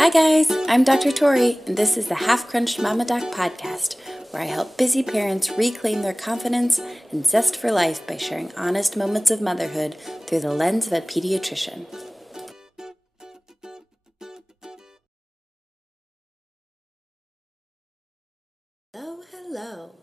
Hi, guys, I'm Dr. Tori, and this is the Half Crunched Mama Doc podcast, where I help busy parents reclaim their confidence and zest for life by sharing honest moments of motherhood through the lens of a pediatrician. Hello, hello.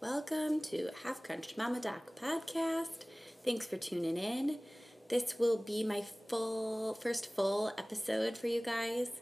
Welcome to Half Crunched Mama Doc podcast. Thanks for tuning in. This will be my full first full episode for you guys.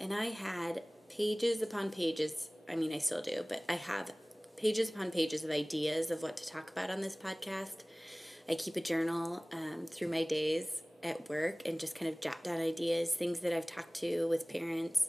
And I had pages upon pages. I mean, I still do, but I have pages upon pages of ideas of what to talk about on this podcast. I keep a journal um, through my days at work and just kind of jot down ideas, things that I've talked to with parents,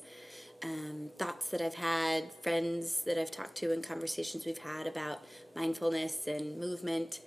um, thoughts that I've had, friends that I've talked to, and conversations we've had about mindfulness and movement.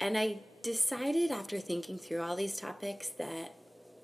And I decided after thinking through all these topics that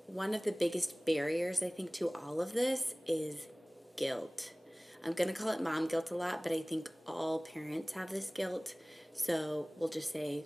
one of the biggest barriers I think to all of this is guilt. I'm going to call it mom guilt a lot, but I think all parents have this guilt. So we'll just say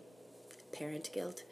parent guilt.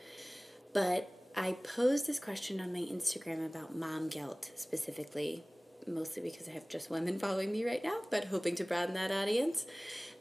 But I posed this question on my Instagram about mom guilt specifically, mostly because I have just women following me right now, but hoping to broaden that audience.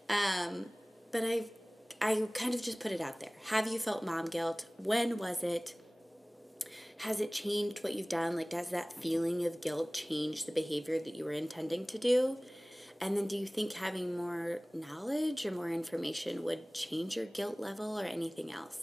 Um, but I've I kind of just put it out there. Have you felt mom guilt? When was it? Has it changed what you've done? Like, does that feeling of guilt change the behavior that you were intending to do? And then, do you think having more knowledge or more information would change your guilt level or anything else?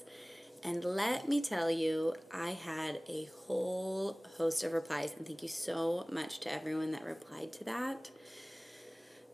And let me tell you, I had a whole host of replies, and thank you so much to everyone that replied to that.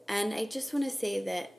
And I just want to say that,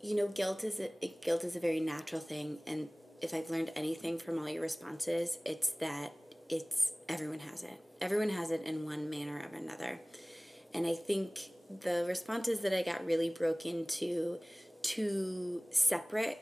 you know, guilt is a guilt is a very natural thing, and if I've learned anything from all your responses, it's that it's everyone has it. Everyone has it in one manner or another. And I think the responses that I got really broke into two separate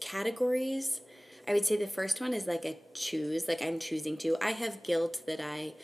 categories. I would say the first one is like a choose, like I'm choosing to. I have guilt that I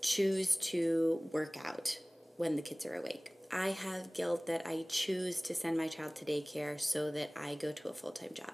choose to work out when the kids are awake. I have guilt that I choose to send my child to daycare so that I go to a full time job.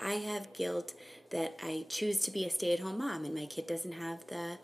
I have guilt that I choose to be a stay at home mom and my kid doesn't have the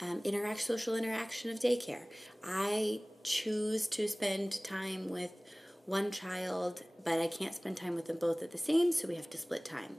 um, interact social interaction of daycare. I choose to spend time with one child, but I can't spend time with them both at the same, so we have to split time.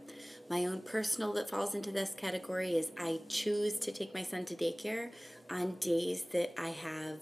My own personal that falls into this category is I choose to take my son to daycare on days that I have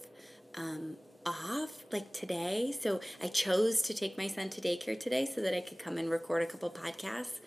um, off, like today. So I chose to take my son to daycare today so that I could come and record a couple podcasts.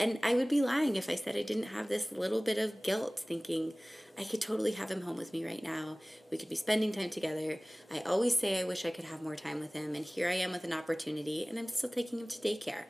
And I would be lying if I said I didn't have this little bit of guilt thinking I could totally have him home with me right now. We could be spending time together. I always say I wish I could have more time with him, and here I am with an opportunity, and I'm still taking him to daycare.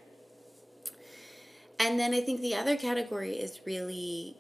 And then I think the other category is really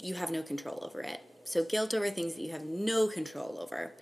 you have no control over it. So guilt over things that you have no control over.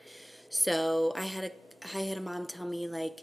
So I had a I had a mom tell me like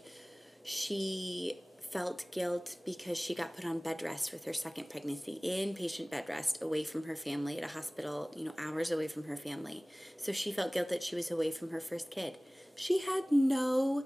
she felt guilt because she got put on bed rest with her second pregnancy, inpatient bed rest, away from her family at a hospital, you know, hours away from her family. So she felt guilt that she was away from her first kid. She had no,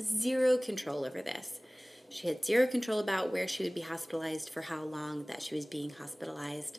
zero control over this. She had zero control about where she would be hospitalized, for how long that she was being hospitalized.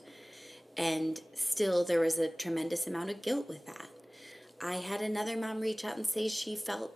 And still, there was a tremendous amount of guilt with that. I had another mom reach out and say she felt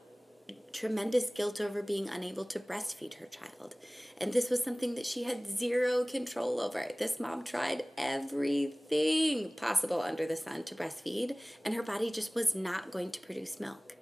tremendous guilt over being unable to breastfeed her child. And this was something that she had zero control over. This mom tried everything possible under the sun to breastfeed, and her body just was not going to produce milk.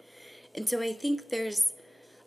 And so I think there's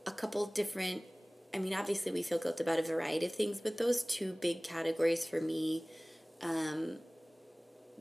a couple different, I mean, obviously we feel guilt about a variety of things, but those two big categories for me um,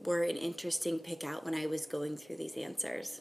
were an interesting pick out when I was going through these answers.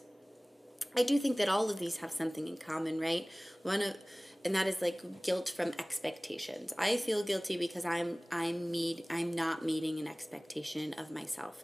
I do think that all of these have something in common, right? One of and that is like guilt from expectations. I feel guilty because I'm I'm meet I'm not meeting an expectation of myself.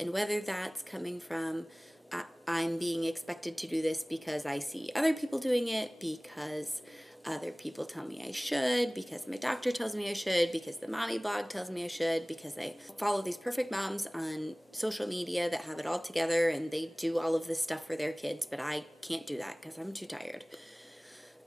And whether that's coming from I, I'm being expected to do this because I see other people doing it because other people tell me I should, because my doctor tells me I should, because the mommy blog tells me I should, because I follow these perfect moms on social media that have it all together and they do all of this stuff for their kids, but I can't do that because I'm too tired.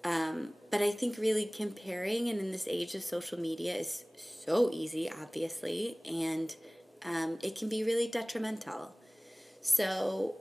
Um, but I think really comparing, and in this age of social media, is so easy, obviously, and um, it can be really detrimental. So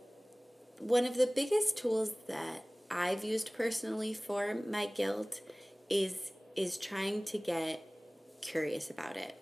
one of the biggest tools that I've used personally for my guilt is is trying to get curious about it.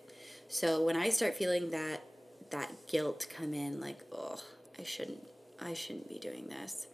So when I start feeling that that guilt come in like, "Oh, I shouldn't I shouldn't be doing this."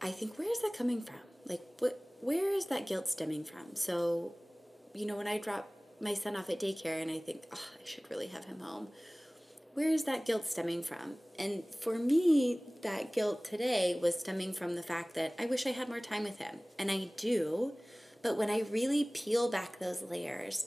I think where is that coming from? Like what where is that guilt stemming from? So, you know, when I drop my son off at daycare and I think, "Oh, I should really have him home." Where is that guilt stemming from? And for me, that guilt today was stemming from the fact that I wish I had more time with him. And I do. But when I really peel back those layers,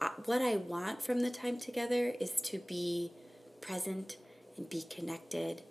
uh, what I want from the time together is to be present and be connected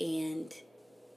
and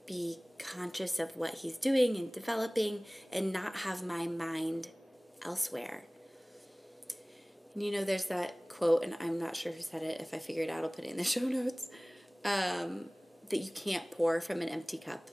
be conscious of what he's doing and developing and not have my mind elsewhere. And you know, there's that quote, and I'm not sure who said it. If I figure it out, I'll put it in the show notes. Um, that you can't pour from an empty cup.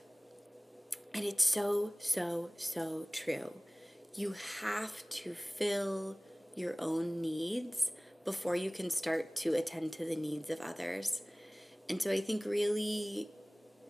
And it's so, so, so true. You have to fill your own needs before you can start to attend to the needs of others. And so I think really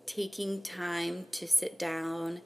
taking time to sit down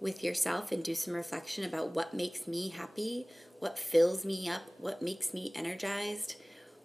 with yourself and do some reflection about what makes me happy, what fills me up, what makes me energized,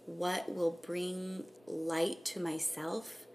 what will bring light to myself.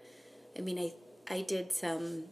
I mean, I I did some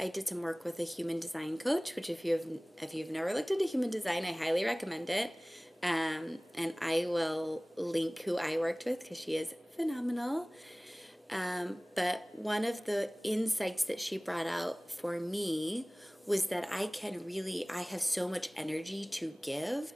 I did some work with a human design coach, which if you have if you've never looked into human design, I highly recommend it. Um, and I will link who I worked with because she is phenomenal. Um, but one of the insights that she brought out for me was that I can really I have so much energy to give,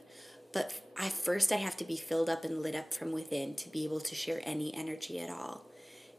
but I first I have to be filled up and lit up from within to be able to share any energy at all.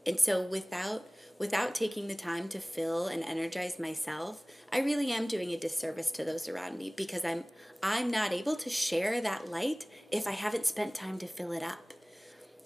And so without without taking the time to fill and energize myself, I really am doing a disservice to those around me because I'm I'm not able to share that light if I haven't spent time to fill it up.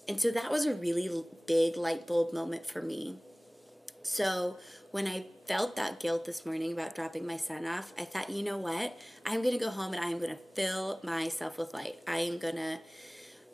And so that was a really big light bulb moment for me. So when I felt that guilt this morning about dropping my son off, I thought, you know what? I'm going to go home and I'm going to fill myself with light. I am going to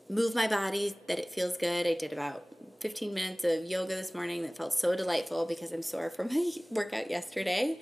move my body that it feels good. I did about 15 minutes of yoga this morning that felt so delightful because I'm sore from my workout yesterday.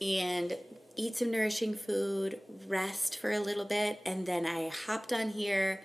And eat some nourishing food, rest for a little bit, and then I hopped on here,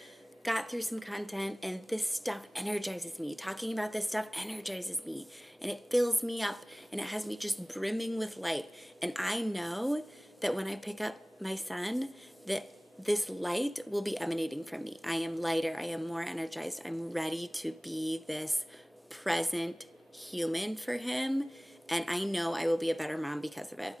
got through some content, and this stuff energizes me. Talking about this stuff energizes me, and it fills me up, and it has me just brimming with light. And I know that when I pick up my son, that this light will be emanating from me. I am lighter, I am more energized, I'm ready to be this present human for him, and I know I will be a better mom because of it.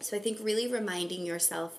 So I think really reminding yourself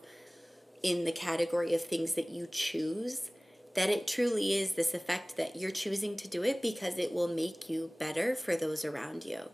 in the category of things that you choose that it truly is this effect that you're choosing to do it because it will make you better for those around you.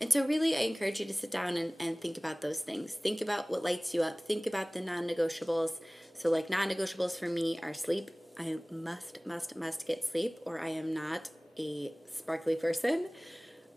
And so, really, I encourage you to sit down and, and think about those things. Think about what lights you up. Think about the non negotiables. So, like, non negotiables for me are sleep. I must, must, must get sleep, or I am not a sparkly person.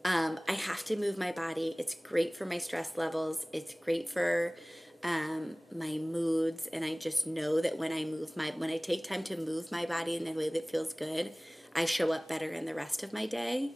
Um, I have to move my body. It's great for my stress levels, it's great for um, my moods. And I just know that when I move my, when I take time to move my body in a way that feels good, I show up better in the rest of my day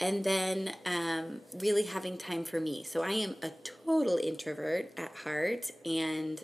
and then um, really having time for me. So I am a total introvert at heart, and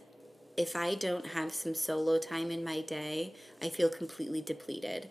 if I don't have some solo time in my day, I feel completely depleted.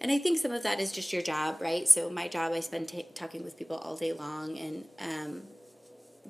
And I think some of that is just your job, right? So my job, I spend t- talking with people all day long, and um,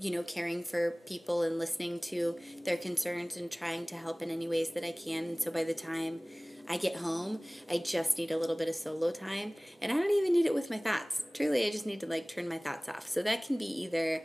you know, caring for people and listening to their concerns and trying to help in any ways that I can. And so by the time I get home, I just need a little bit of solo time. And I don't even need it with my thoughts. Truly, I just need to like turn my thoughts off. So that can be either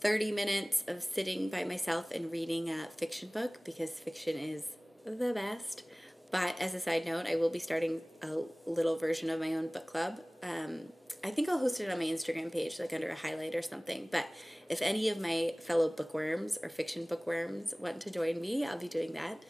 30 minutes of sitting by myself and reading a fiction book because fiction is the best. But as a side note, I will be starting a little version of my own book club. Um, I think I'll host it on my Instagram page, like under a highlight or something. But if any of my fellow bookworms or fiction bookworms want to join me, I'll be doing that.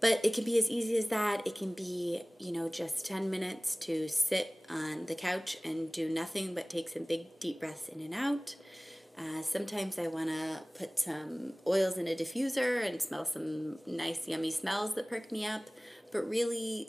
But it can be as easy as that. It can be, you know, just 10 minutes to sit on the couch and do nothing but take some big deep breaths in and out. Uh, sometimes I want to put some oils in a diffuser and smell some nice, yummy smells that perk me up. But really,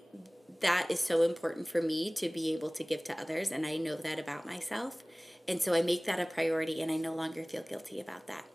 that is so important for me to be able to give to others, and I know that about myself. And so I make that a priority and I no longer feel guilty about that.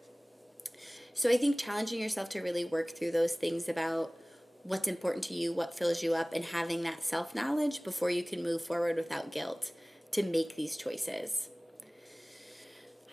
So I think challenging yourself to really work through those things about what's important to you, what fills you up, and having that self knowledge before you can move forward without guilt to make these choices.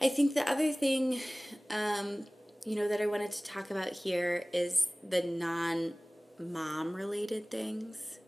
I think the other thing, um, you know, that I wanted to talk about here is the non mom related things.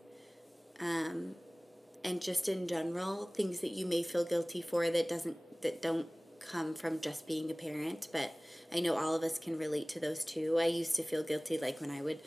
Um, and just in general, things that you may feel guilty for that doesn't that don't come from just being a parent, but I know all of us can relate to those too. I used to feel guilty like when I would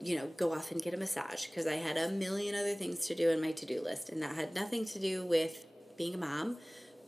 you know, go off and get a massage because I had a million other things to do in my to-do list and that had nothing to do with being a mom,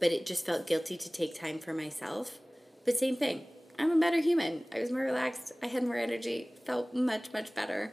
but it just felt guilty to take time for myself. But same thing. I'm a better human. I was more relaxed. I had more energy. Felt much much better.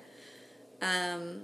Um,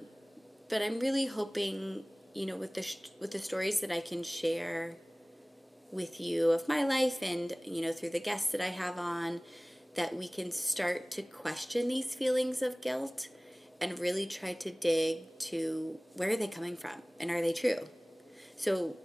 but I'm really hoping, you know, with the sh- with the stories that I can share with you of my life and you know through the guests that I have on that we can start to question these feelings of guilt and really try to dig to where are they coming from and are they true? So,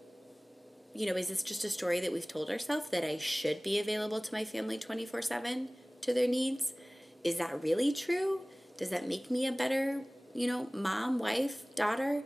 you know, is this just a story that we've told ourselves that I should be available to my family 24 7 to their needs? Is that really true? Does that make me a better, you know, mom, wife, daughter?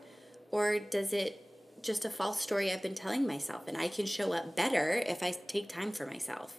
Or does it just a false story I've been telling myself and I can show up better if I take time for myself?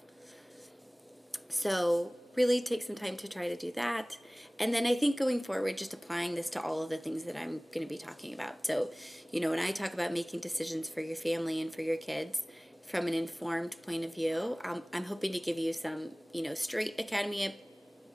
So, really take some time to try to do that. And then I think going forward, just applying this to all of the things that I'm going to be talking about. So, you know, when I talk about making decisions for your family and for your kids from an informed point of view, um, I'm hoping to give you some, you know, straight Academy of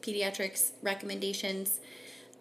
Pediatrics recommendations.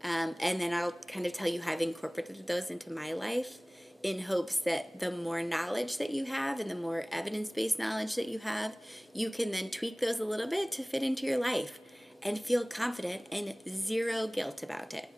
Um, and then I'll kind of tell you how I've incorporated those into my life in hopes that the more knowledge that you have and the more evidence based knowledge that you have, you can then tweak those a little bit to fit into your life and feel confident and zero guilt about it.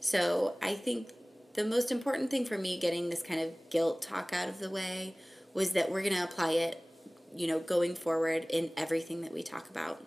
So I think the most important thing for me getting this kind of guilt talk out of the way was that we're going to apply it, you know, going forward in everything that we talk about.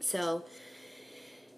So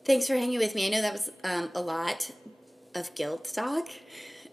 thanks for hanging with me. I know that was um, a lot of guilt talk.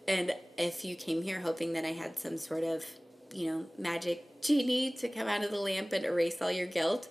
And if you came here hoping that I had some sort of, you know, magic genie to come out of the lamp and erase all your guilt,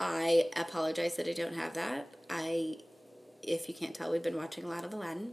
I apologize that I don't have that. I, if you can't tell, we've been watching a lot of Aladdin.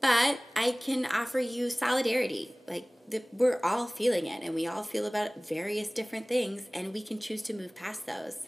But I can offer you solidarity. Like, the, we're all feeling it, and we all feel about various different things, and we can choose to move past those.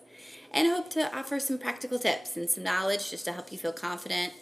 And hope to offer some practical tips and some knowledge just to help you feel confident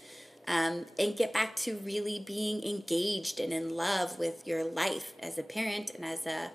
um, and get back to really being engaged and in love with your life as a parent and as a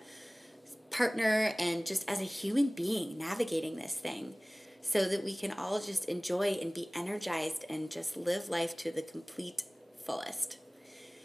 partner and just as a human being navigating this thing so that we can all just enjoy and be energized and just live life to the complete fullest.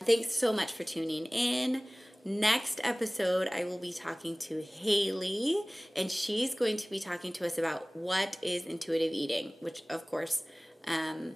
Thanks so much for tuning in. Next episode, I will be talking to Haley, and she's going to be talking to us about what is intuitive eating, which, of course, um,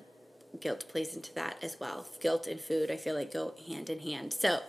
guilt plays into that as well. Guilt and food, I feel like, go hand in hand. So,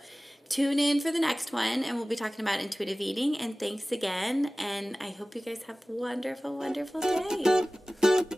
tune in for the next one and we'll be talking about intuitive eating. And thanks again and i hope you guys have a wonderful wonderful day